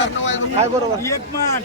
काय बरोबर? एक मान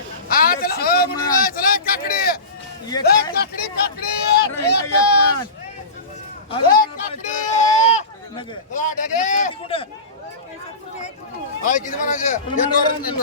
चला, काकडी. एक. काकडी काकडी. एक. मान काकडी. कुठं? हाय, किती म्हणायचं एक दोन, तीन,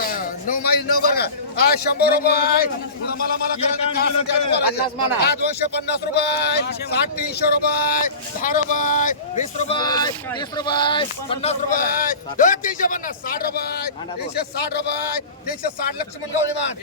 नऊ माईल नऊ बरं का? हा शंभर रुपये. पुन्हा मला मला करायचं काय असेल बोलायचं. हा दोनशे पन्नास रुपये. साठ तीनशे रुपये. दहा रुपये. वीस रुपये. तीस रुपये. पन्नास रुपये. तीनशे पन्नास साठ रुपये. तीनशे साठ रुपये. तीनशे साठ लक्ष्मण गवळी मान.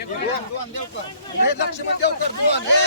हे लक्ष्मण देवकर दुवान हे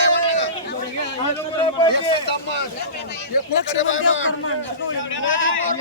का? एकशे बाय मान.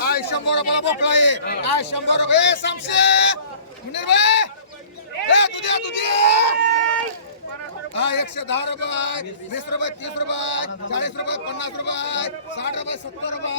रुपये शंभर हाय शंभर रुपयाला बोकळा आहे? हाय शंभर रुपये? सामशे मुनीर भाई! ए, तू द्या तू द्या हा एकशे दहा रुपये वीस रुपये तीस रुपये चाळीस रुपये पन्नास रुपये साठ रुपये सत्तर रुपये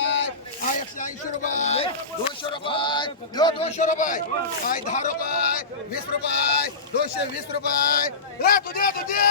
हा एकशे ऐंशी रुपये दोनशे रुपये दो दोनशे रुपये हाय दहा रुपये वीस रुपये दोनशे वीस रुपये ए, तू द्या तू द्या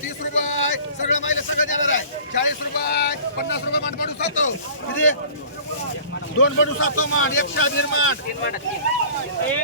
तीस रुपये सगळं माहिले सगळं देणार आहे. चाळीस रुपये पन्नास रुपये मान जातो किती दोन बडू सातो मान एकशे मान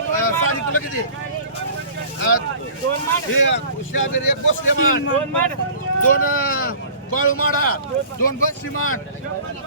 अं, साडी तुला किती? हे शाबीर एक बसले मान दोन बाळू माडा दोन बसशी मान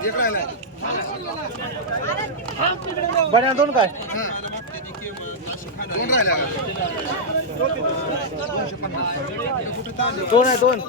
एक राहिलाय. बन्या दोन काय? हा. दोन पन्नास. दोन आहे दोन.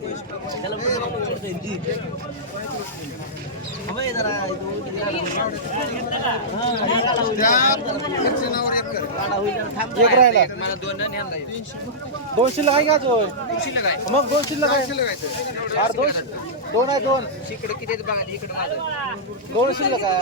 त्या खर्चनावर एक कर एक राहिला. मला दोन दोन शिल्लक आहे का अजून मग दोन शिल्लक काय आहे? अरे दोन दोन आहे दोन. इकडे किती बघा इकडे दोन शिल्लक आहे.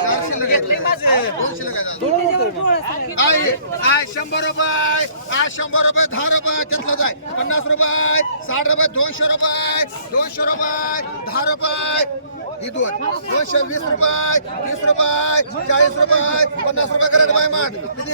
शंभर रुपये. आहे शंभर रुपये दहा रुपये त्यातलं जाय. पन्नास रुपये साठ रुपये दोनशे रुपये दोनशे रुपये दहा रुपये. ही दोन दोनशे वीस रुपये तीस रुपये चाळीस रुपये पन्नास रुपये करायला बाय मान किती?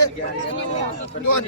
दोन.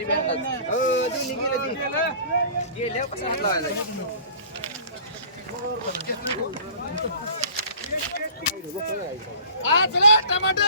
गेल्यावर आज टमाटर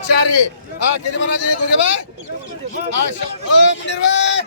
चार आहे. हा किती म्हणायचे दोघे बाय? मुनीर बाय!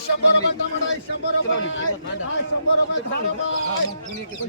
शंभर रुपये टमाटर शंभर रुपये आय शंभर रुपये दहा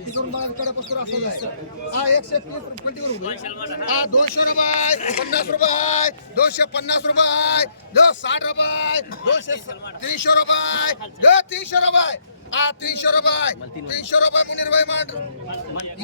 करून मला कडेपासून असं हा एकशे तीस रुपये करून हा दोनशे रुपये पन्नास रुपये दोनशे पन्नास रुपये द साठ रुपये दोनशे तीनशे रुपये द तीनशे रुपये. हा तीनशे रुपये. तीनशे रुपये मुनीर मांड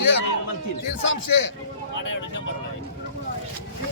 एक तीन सामशे.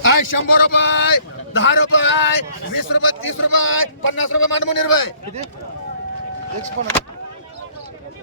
हाय शंभर रुपये. दहा रुपये वीस रुपये तीस रुपये पन्नास रुपये मांड मुनीर पन्नास.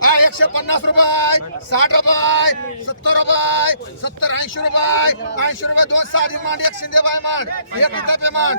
हा एकशे पन्नास रुपये. साठ रुपये. सत्तर रुपये. सत्तर ऐंशी रुपये. ऐंशी रुपये दोन साडी मांड एक शिंदे बाय मांड एक इथं मांड.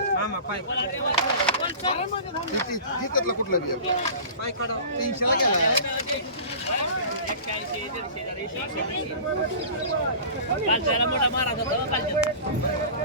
तिथलं कुठलं बी तीनशेला गेला. मोठा मारा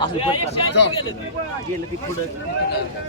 जाऊ. गेलं की पुढं.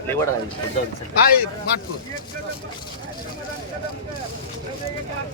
लेवड आहे मांडतो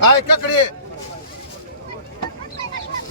आहे काकडे.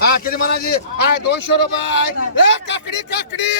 हा किती म्हणायची आहे दोनशे रुपये. ए काकडी काकडी.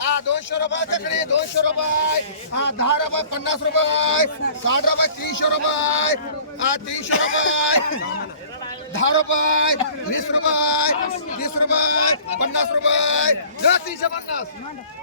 हा दोनशे रुपये काकडी दोनशे रुपये. हा दहा रुपये पन्नास रुपये. साठ रुपये तीनशे रुपये. हा तीनशे रुपये. दहा रुपये वीस रुपये तीस रुपये. पन्नास रुपये. तीनशे पन्नास.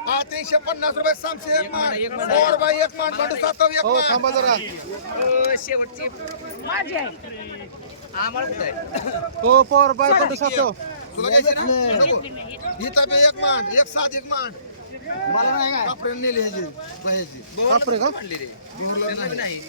हा तीनशे पन्नास रुपये सामशे एक मान फोर बाय एक मान बंडू सातव एक हो मान थांबा जरा. शेवटची. आम्हाला कुठं आहे? हो पोर बाय पडू सातो तुला घ्यायची ना? नको. ही ताबे एक मान एक सात एक मान मला नाही काय? कापडे नेली ह्याची बाह्याची बापरे का? बोरला नाही.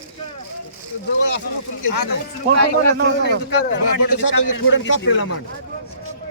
जवळ असं उचलून घ्यायचं. बोलले? नाव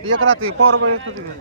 एक राहते पॉवर बॉय येतो तुम्ही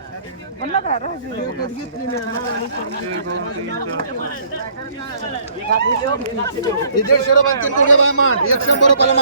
हे दीडशे रुपये तीन कोटी रुपये मान एक शंभर रुपयाला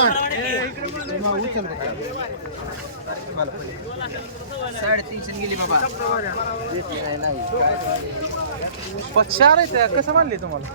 चार आहे त्या कसं मानले तुम्हाला?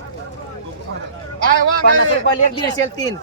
रुपयाला एक दीडशे तीन.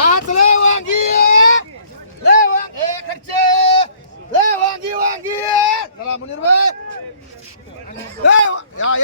आज लय वांगी वांग ए खर्चे! लय वांगी. चला मुनीर भाई.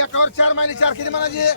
एकावर चार महिने चार किती म्हणायचे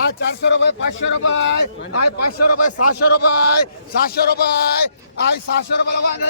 आज चारशे रुपये पाचशे रुपये. आय पाचशे रुपये सहाशे रुपये. सहाशे रुपये. आय सहाशे रुपयाला वांग.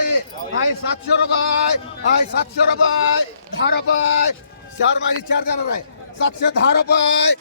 आय सातशे रुपये. आय सातशे रुपये. दहा रुपये. चार महिने चार जाणार आहे. सातशे दहा रुपये.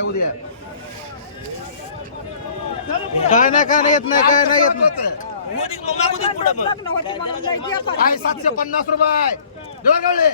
उद्या. काय नाही काय नाही येत नाही काय नाही येत नाही. आहे सातशे पन्नास रुपये. गवळे.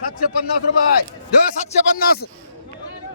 सातशे पन्नास रुपये. देवा सातशे पन्नास.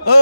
हो.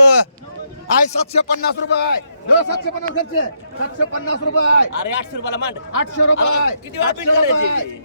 आहे सातशे पन्नास रुपये. देवा सातशे पन्नास खर्चे सातशे पन्नास रुपये. अरे आठशे रुपयाला मांड. आठशे रुपये. किती वेळा पिन रुपये. करायची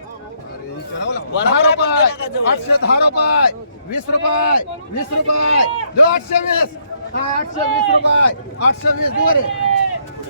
दहा रुपये. आठशे दहा रुपये. वीस रुपये. वीस रुपये. देव आठशे वीस. आठशे वीस रुपये. आठशे वीस. देऊ रे सगळे मा-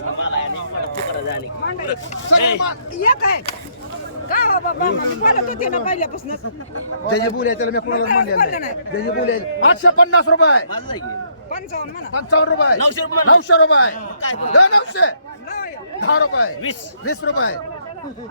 एक आहे का हो बाबा मी बोलत होते ना पहिल्यापासूनच ज्याची बोली आहे त्याला मी कुणाला ज्याची बोली आहे आठशे पन्नास रुपये. पंचावन्न म्हणा. पंचावन्न रुपये. नऊशे रुपये. नऊशे रुपये. नऊशे. दहा रुपये. वीस. वीस रुपये.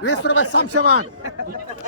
वीस रुपये समशमान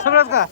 सगळंच का?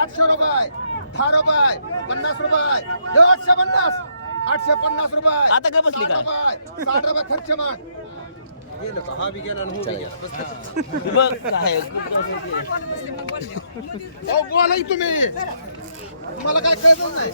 आठशे रुपये. दहा रुपये. पन्नास रुपये. दे आठशे पन्नास. आठशे पन्नास रुपये. आता काय बसली का? साठ रुपये. साठ रुपये खर्च मान हा बी गेला आणि हो बी गेला. बस का? बघ काय अहो बोला की तुम्ही. तुम्हाला काय कळत नाही.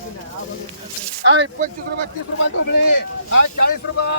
काय पंचवीस रुपये तीस रुपये डुबळे काय चाळीस रुपये.